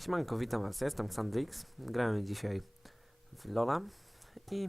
Siemanko, witam was, jestem Xandrix, gramy dzisiaj w Lola i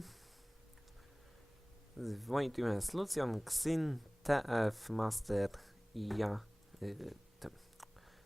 w moim teamie jest Lucian, Xin, TF, Master i ja, y, tym,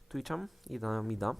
Twitcham i na Mida.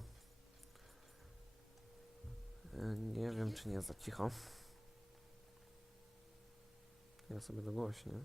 Y, nie wiem, czy nie za cicho. Ja sobie dogłośnię.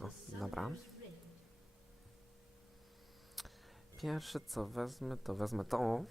O, dobra. Pierwsze co wezmę, to wezmę to.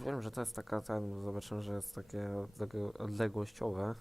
Wiem, że to jest taka ten, zobaczymy, że jest takie odleg- odległościowe.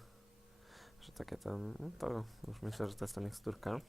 Że takie ten, no to już myślę, że to jest ta miksturka.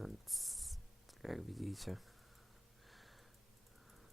Więc tak jak widzicie,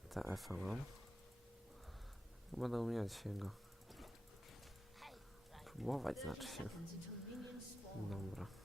TF mam. Będę umieć się go próbować, znaczy się. Dobra.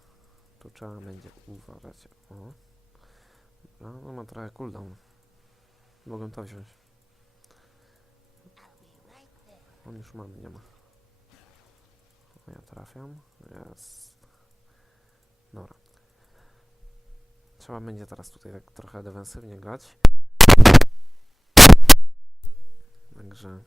Tu trzeba będzie uważać. O. Dobra, no ma trochę cooldown. Mogę to wziąć. On już mamy, nie ma. O, ja trafiam. Jest. Dobra. Trzeba będzie teraz tutaj tak trochę defensywnie grać. Także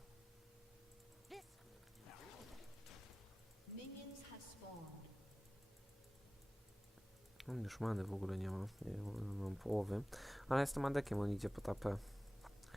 On już many w ogóle nie ma. Nie mam- połowy. Ale jestem adekiem, on idzie po tapę.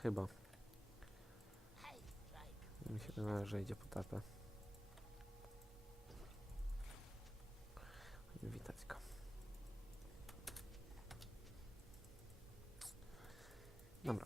Chyba. Mi się wydaje, że idzie po tapę. Widać go. Dobra.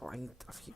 Oj, trafił.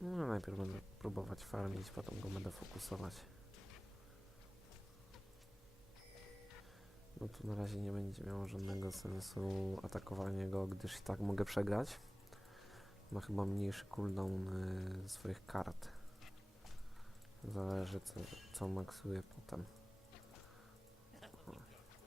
No najpierw będę próbować farmić, potem go będę fokusować. No tu na razie nie będzie miało żadnego sensu atakowanie go, gdyż i tak mogę przegrać. Ma chyba mniejszy cooldown y, swoich kart. Zależy co, co maksuje potem.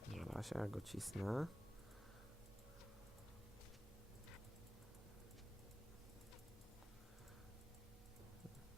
Na razie ja go cisnę.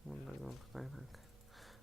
Mogę go tutaj tak...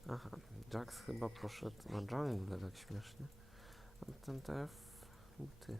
Aha, Jax chyba poszedł na jungle tak śmiesznie. Ten TF... Ty.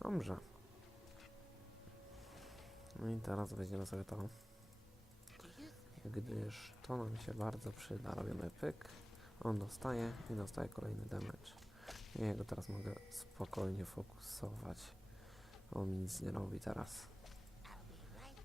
Dobrze. No i teraz weźmiemy sobie to. Gdyż to nam się bardzo przyda. Robimy pyk. On dostaje i dostaje kolejny damage. I jego teraz mogę spokojnie fokusować. On mi nic nie robi teraz.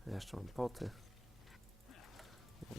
Jeszcze mam poty.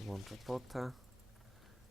Włączę potę.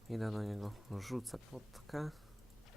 Idę do niego, rzucę potkę.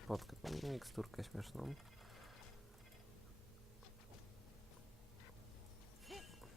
Potkę, tą miksturkę śmieszną.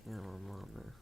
Nie mam mamy.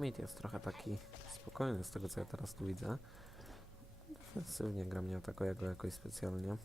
Mid jest trochę taki spokojny z tego co ja teraz tu widzę. Defensywnie gram, nie atakuje go jakoś specjalnie.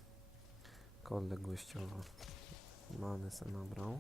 Tylko odległościowo. Many se nabrał.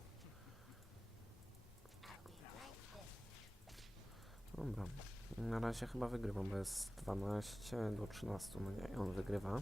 Dobra. Na razie chyba wygrywam, bo jest 12 do 13. No nie, on wygrywa.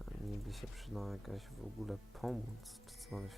A Niby się przyda jakaś w ogóle pomoc, czy coś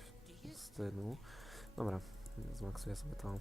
w stylu. Dobra, zmaksuję sobie to.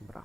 Dobra.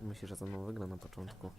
Myślę, że ze mną wygra na początku.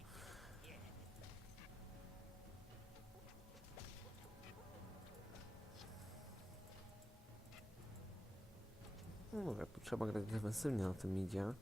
No Mówię, tu trzeba grać defensywnie na tym idzie.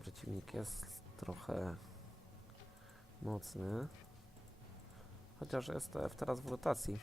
Przeciwnik jest trochę mocny. Chociaż jest teraz w rotacji.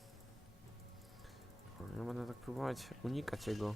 Ja będę tak próbować unikać jego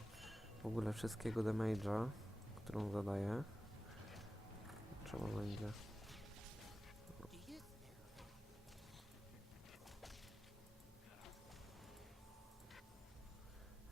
w ogóle wszystkiego damage'a którą zadaję. Trzeba będzie.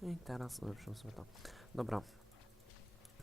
I teraz ulepszymy sobie to. Dobra.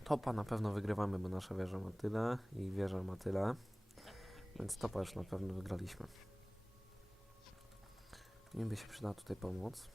Topa na pewno wygrywamy, bo nasza wieża ma tyle i wieża ma tyle. Więc topa już na pewno wygraliśmy. Mi by się przydała tutaj pomoc.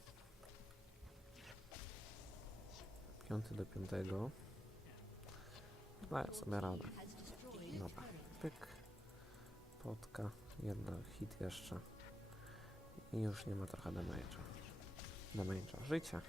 Piąty do piątego. Daję sobie radę. Dobra. Pyk. Potka. Jeden hit jeszcze. I już nie ma trochę damage'a. Damage'a. Życie.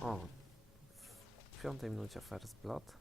O. W piątej minucie first blood.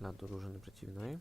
Dla drużyny przeciwnej.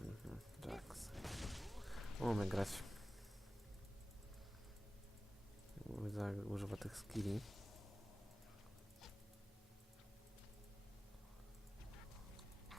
Mhm. Jax. Grać. Widzę, jak używa tych skilli.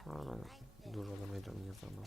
Ale dużo damage'a mi nie zadał.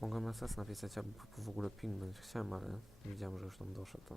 Mogłem SS napisać, albo w ogóle pingnąć. Chciałem, ale widziałem, że już tam doszedł, to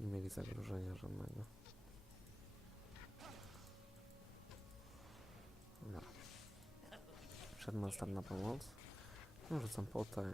nie mieli zagrożenia żadnego. Przed master na pomoc. No, rzucam potę.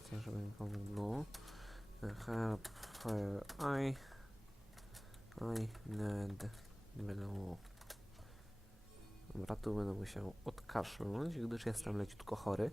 Chcę, żeby mi pomógł Blue. Help, fire, I... I need blue. Dobra, tu będę musiał odkaszlnąć, gdyż jestem leciutko chory.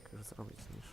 Tak już zrobić niż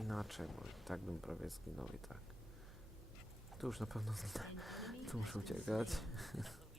inaczej, bo tak bym prawie zginął i tak. Tu już na pewno. Tu muszę uciekać.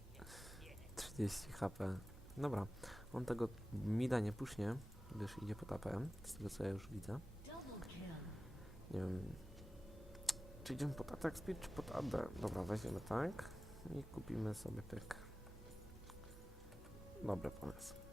30 HP. Dobra, on tego mida nie pusznie, gdyż idzie pod APM, z tego co ja już widzę. Nie wiem, czy idziemy pod attack speed, czy pod AD. Dobra, weźmiemy tak i kupimy sobie pyk. Dobry pomysł.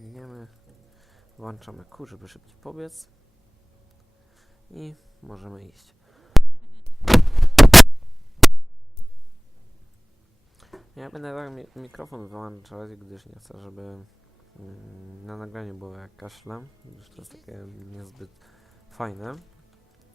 Miniemy, włączamy Q, żeby szybciej pobiec i możemy iść. Ja będę tak mi mikrofon wyłączać, gdyż nie chcę, żeby mm, na nagraniu było jak kaszlem, gdyż to jest takie niezbyt fajne.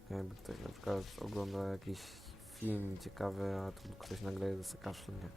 Jakby ktoś na przykład ogląda jakiś film ciekawy, a tu ktoś nagle sobie kaszlnie.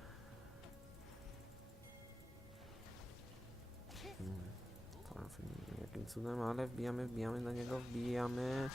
Cudem, ale wbijamy, wbijamy na niego, wbijamy.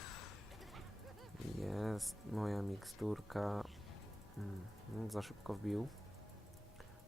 Jest moja miksturka. Mm, no, za szybko wbił.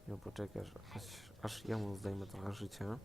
Nie poczekasz, aż, aż ja mu zdejmę trochę życia.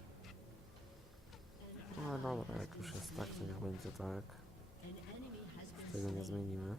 No dobra, jak już jest tak, to niech będzie tak. Tego nie zmienimy.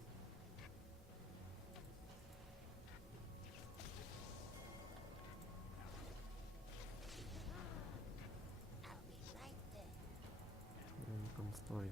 Stoi.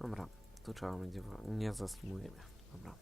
Dobra, tu trzeba będzie... Nie zasumujemy. Dobra.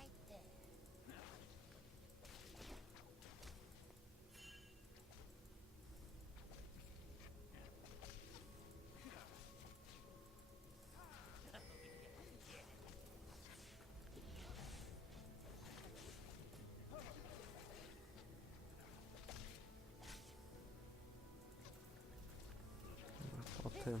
Poty.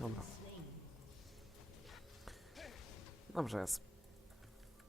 Dobra. Dobrze jest.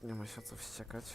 Nie ma się co wściekać.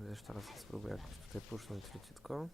Gdyż teraz spróbuję jakoś tutaj pusznąć leciutko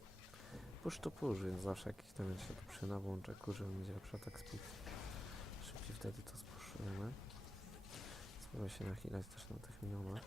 push to push, więc zawsze jakiś tam się tu przy nabłączeku, że będzie lepszy atak speed. Szybciej wtedy to spuszujemy. Spróbuję się nachilać też na tych minionach.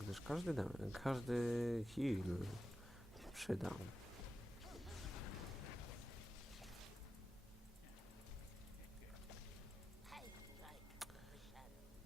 Gdyż każdy, da, każdy heal przydał.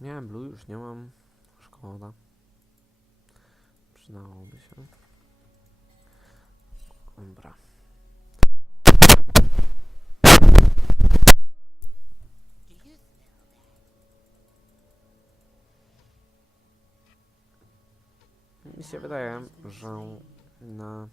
Miałem blue, już nie mam. Szkoda. Przydałoby się. Dobra. Mi się wydaje, że na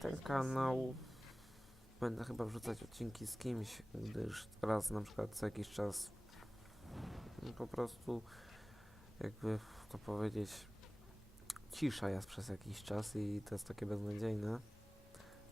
ten kanał będę chyba wrzucać odcinki z kimś, gdyż teraz na przykład co jakiś czas po prostu jakby to powiedzieć cisza jest przez jakiś czas i to jest takie beznadziejne.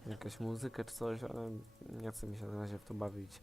Jakaś muzykę czy coś, ale nie chcę mi się na razie w to bawić.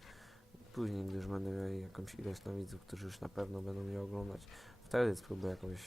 Później, gdy już będę miał jakąś ilość na widzów, którzy już na pewno będą mnie oglądać, wtedy spróbuję jakąś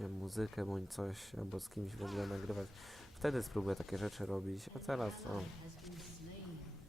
wiem, muzykę bądź coś, albo z kimś w ogóle nagrywać. Wtedy spróbuję takie rzeczy robić, a teraz to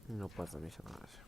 nie opłaca mi się na razie.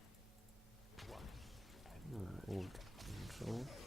No, ult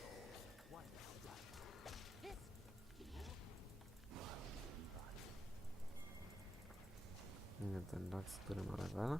Nie ten Dax, który ma level.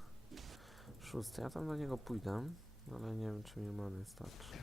Szósty, ja tam do niego pójdę, ale nie wiem czy mi many starczy.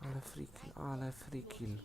Ale free kill, ale free kill.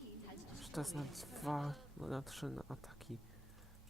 Że to jest na dwa, no na trzy na ataki.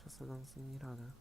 Sobie dam z nimi radę.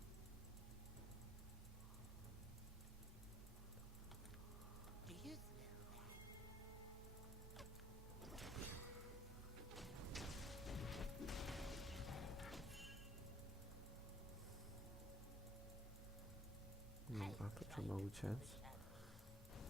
Uciec.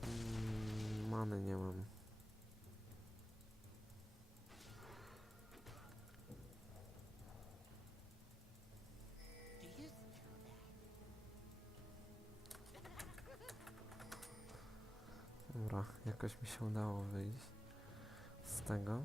Mm, many nie mam. Dobra, jakoś mi się udało wyjść z tego.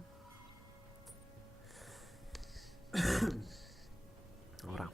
Dobra.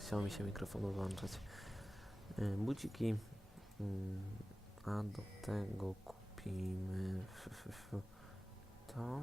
Chciało mi się mikrofonu włączać. Y, Buciki. A do tego kupimy to.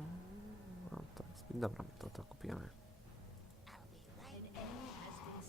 A to jest, dobra, to to kupimy.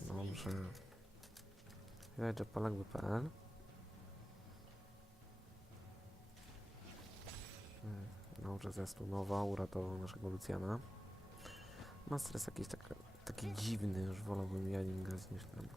Dobrze. Jedzie polakby.pl Mm, Dobrze, nowa uratował naszego Lucjana. Master jest jakiś tak, taki dziwny, już wolałbym ja nim grać niż ten.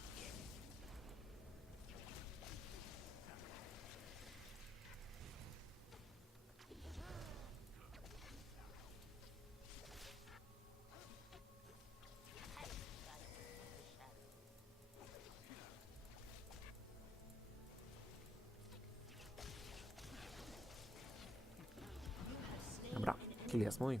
Kill jest mój.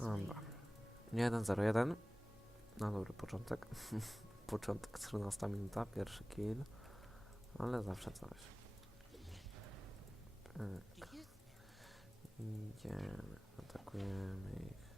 Dobra. 1-0-1. Na dobry początek. początek 14 minuta, pierwszy kill. Ale zawsze coś. Pyk. Idziemy, atakujemy ich.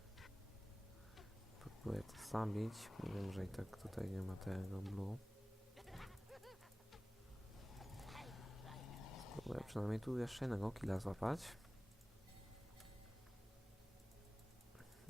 Próbuję to zabić. Wiem, że i tak tutaj nie ma tego blue. Spróbuję przynajmniej tu jeszcze jednego killa złapać.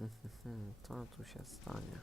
Co tu się stanie?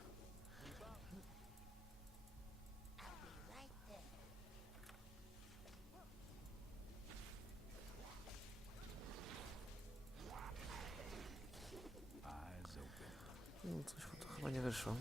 No, coś to chyba nie wyszło.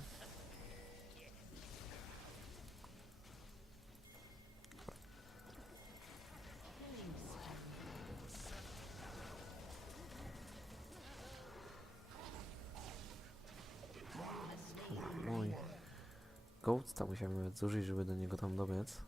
Tam musiałem nawet zużyć, żeby do niego tam dobiec.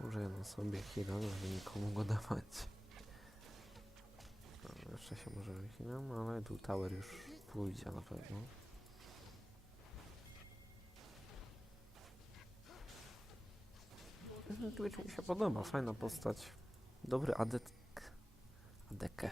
Może jedno sobie heal'a, żeby nikomu go dawać. No, jeszcze się może wychylam, ale tu tower już pójdzie na pewno. Mhm, Twitch mi się podoba, fajna postać. Dobry adek... Adekę.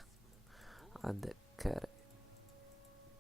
Adeker.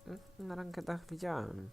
Mm, Na rankedach widziałem.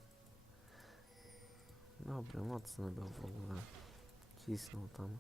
Dobra, mocny był w ogóle. Cisnął tam.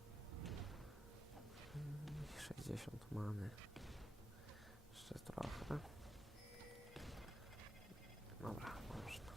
60 many. Jeszcze trochę. Dobra, można.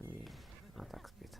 I atak speed.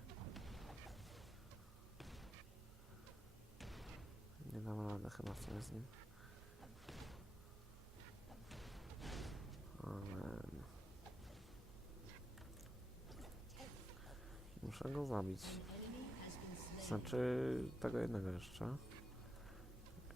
Nie dam rady chyba sobie z nim. Muszę go zabić. Znaczy tego jednego jeszcze.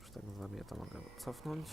Już tego zabiję, to mogę cofnąć.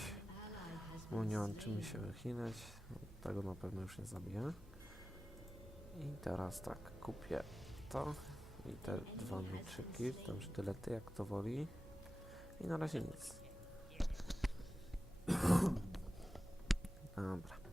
Bo nie mam czym się wychylać. Tego na pewno już nie zabiję. I teraz tak, kupię to i te dwa mieczyki, tam sztylety, jak to woli. I na razie nic. Dobra.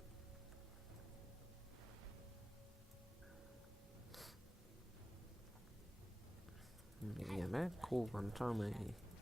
Kół włączamy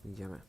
i idziemy.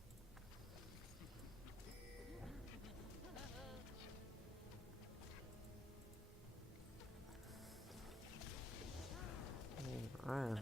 E.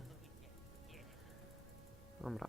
Dobra,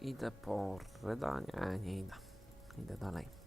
idę po Reda. Nie, nie idę. Idę dalej.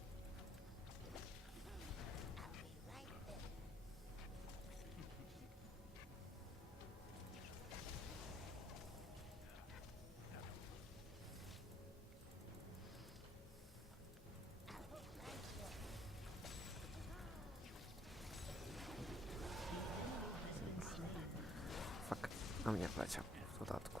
Na mnie wleciał w dodatku.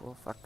O fuck.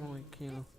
Mój kill.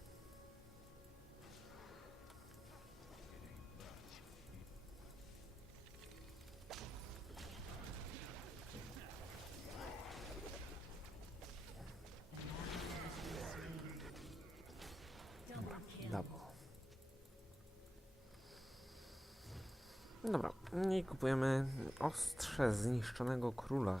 Dobra, i kupujemy ostrze zniszczonego króla.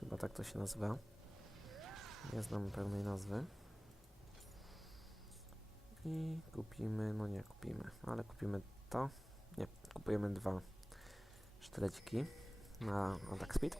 Chyba tak to się nazywa. Nie znam pełnej nazwy. I kupimy, no nie kupimy, ale kupimy to. Nie, kupujemy dwa sztyleciki na attack speed.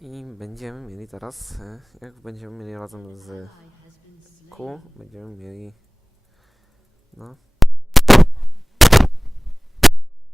I będziemy mieli teraz, e, jak będziemy mieli razem z Q, będziemy mieli no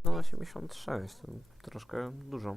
no 86, to troszkę dużo.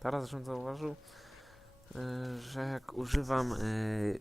Teraz żebym zauważył, y, że jak używam y,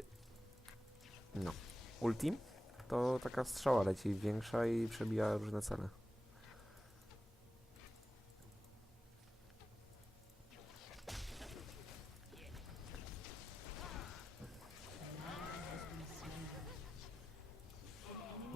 no, ulti, to taka strzała leci większa i przebija różne cele.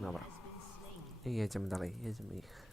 Dobra. I jedziemy dalej, jedziemy ich.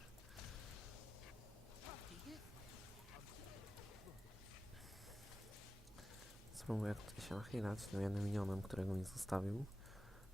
Spróbuję tutaj się nachylać tym jednym minionem, którego mi zostawił.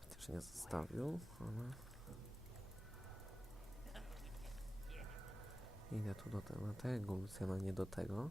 Chociaż nie zostawił, ale... Idę tu do tego, na tego Lucjana, nie do tego.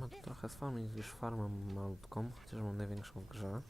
ma tu trochę sfarmić niż farmę malutką, chociaż mam największą w grze.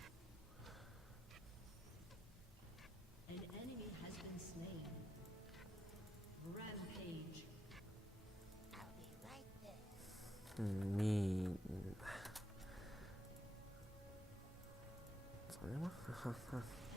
Mi... Co nie ma?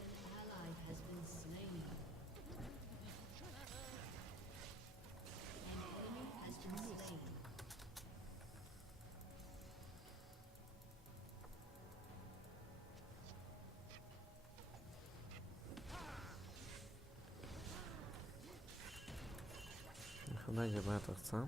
Niech będzie, bo ja to chcę.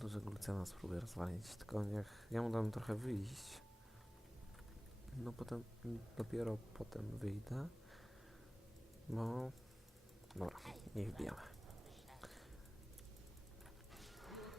Dużego Luciana spróbuję rozwalić, tylko niech ja mu dam trochę wyjść. No potem, dopiero potem wyjdę. Bo... Dobra, nie wbijamy.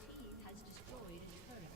Team has destroyed a turret.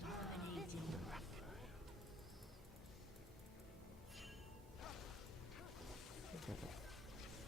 Dominating.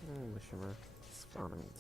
No, musimy sfarmić.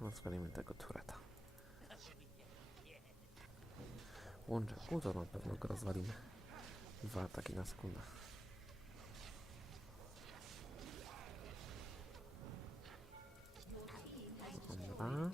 Rozwalimy tego tureta. Łączę. U, to na pewno go rozwalimy. Dwa ataki na sekundę. Dobra.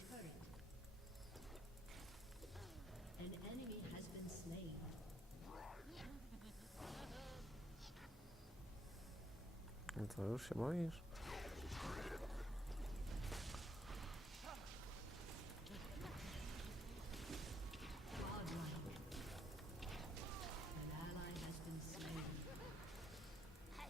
No co, już się boisz?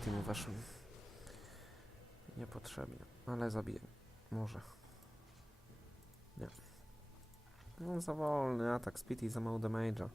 Ultim waszym. Niepotrzebnie. Ale zabiję. Może. Nie. No za wolny atak, speed i za mało damage'a.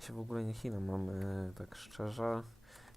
Się w ogóle nie chinam, mam e, tak szczerze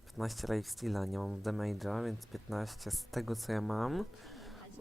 15 lifesteala, nie mam damage'a, więc 15 z tego co ja mam.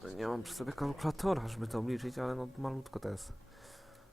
No, Nie mam przy sobie kalkulatora, żeby to obliczyć, ale no malutko to jest.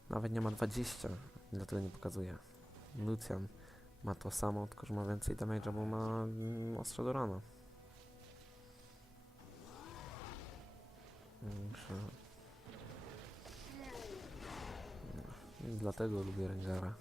Nawet nie ma 20, dlatego nie pokazuję. Lucian ma to samo, tylko że ma więcej damage'a, bo ma mm, ostrze do rana. Muszę... Dlatego lubię Rengara.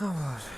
O Boże.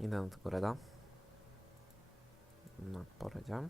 Idę na tego reda. Na poredzie.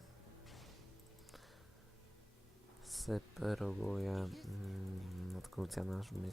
Spróbuję mm, na tego Luciana, żeby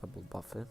double buffy.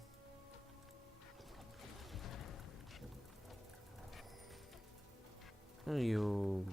No już.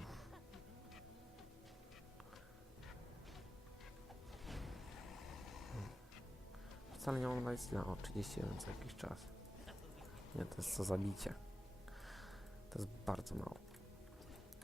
Wcale nie mam lifesteala. O, 31 co jakiś czas. Nie, to jest co zabicie. To jest bardzo mało.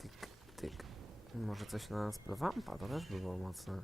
Tyk, tyk. Może coś na sprawampa, to też by było mocne.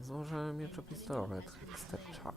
Złożę mieczopistolet, stercza.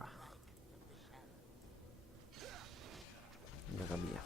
Nie zabiję.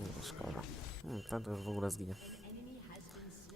Nie, szkoda. Hmm, ten to już w ogóle zginie.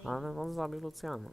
Ale on zabił Luciana.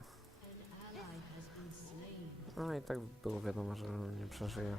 No i tak było wiadomo, że nie przeżyje.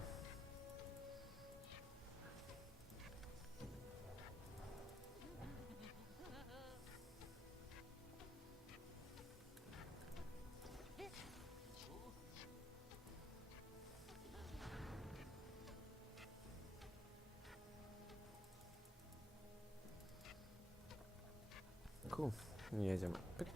Nie jedziemy. Pyk.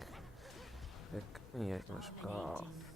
Pyk. Nie jedziemy szybko. Dominating.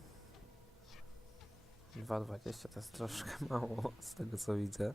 2,20 to jest troszkę mało z tego co widzę.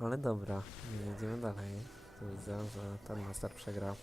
Ale dobra, jedziemy dalej. Tu widzę, że ten master przegra.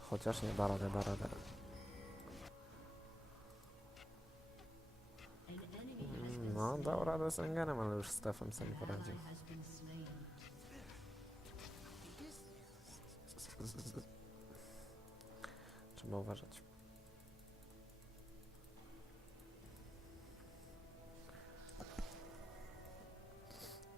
Chociaż nie da radę, da radę. No, dał radę z Engerem, ale już Stefan sobie nie Trzeba uważać.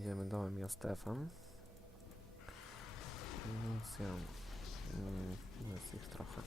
Idziemy dołem Jostefan. Więc ja... Mm, jest ich trochę.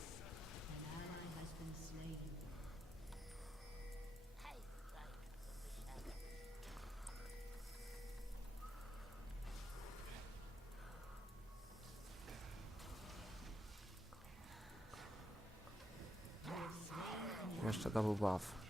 Jeszcze double buff.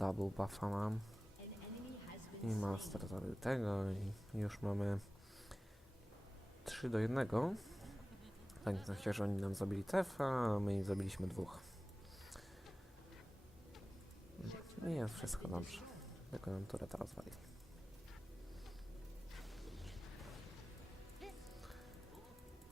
Double buffa mam. I master zabił tego i już mamy 3 do 1. Tak, to chociaż że oni nam zabili Tefa, a my im zabiliśmy dwóch. I jest wszystko dobrze. Tylko nam tureta rozwali.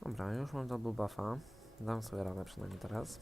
Dobra, już mam double buffa. Dam sobie radę przynajmniej teraz.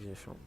60.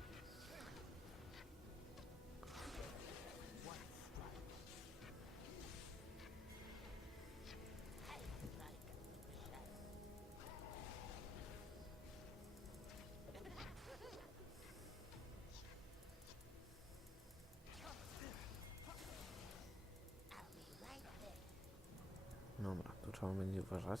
Dobra, tu trzeba będzie uważać.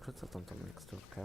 Wrzucę tą tą miksturkę.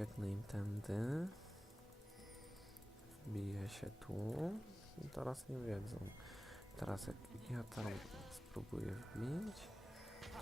Ucieknę im tędy. Wbiję się tu. I teraz nie wiedzą. Teraz jak ja tam spróbuję wbić,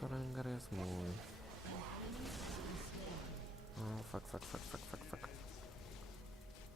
to Rengar jest mój. O, fuck, fuck, fuck, fuck, fuck, fuck.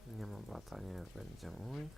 Nie ma bata, nie będzie mój.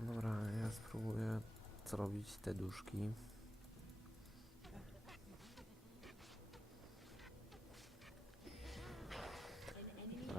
Dobra, ja spróbuję zrobić te duszki.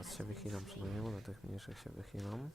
Teraz się wychylam przynajmniej, bo do tych mniejszych się wychylam.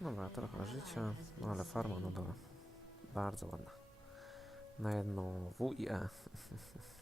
Dobra, trochę życia, no ale farma na dole. Bardzo ładna. Na jedną W i E.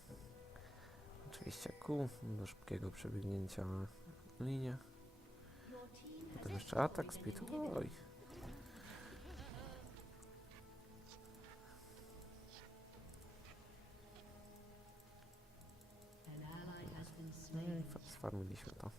Oczywiście Q do szybkiego przebiegnięcia linię. Potem jeszcze atak, speed. Oj. Sfarmiliśmy to.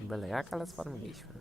Byle jak, ale sfarmiliśmy.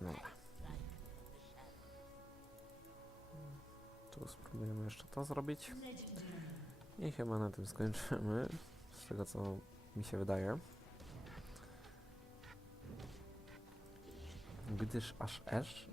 Dobra. Tu spróbujemy jeszcze to zrobić. I chyba na tym skończymy. Z tego co mi się wydaje. Gdyż aż Esz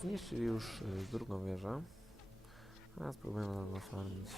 zniszczył już y, drugą wieżę. A spróbujemy na nafarmić.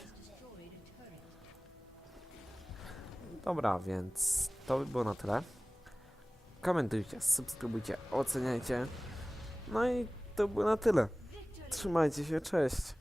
Dobra, więc to by było na tyle. Komentujcie, subskrybujcie, oceniajcie. No i to było na tyle. Trzymajcie się, cześć.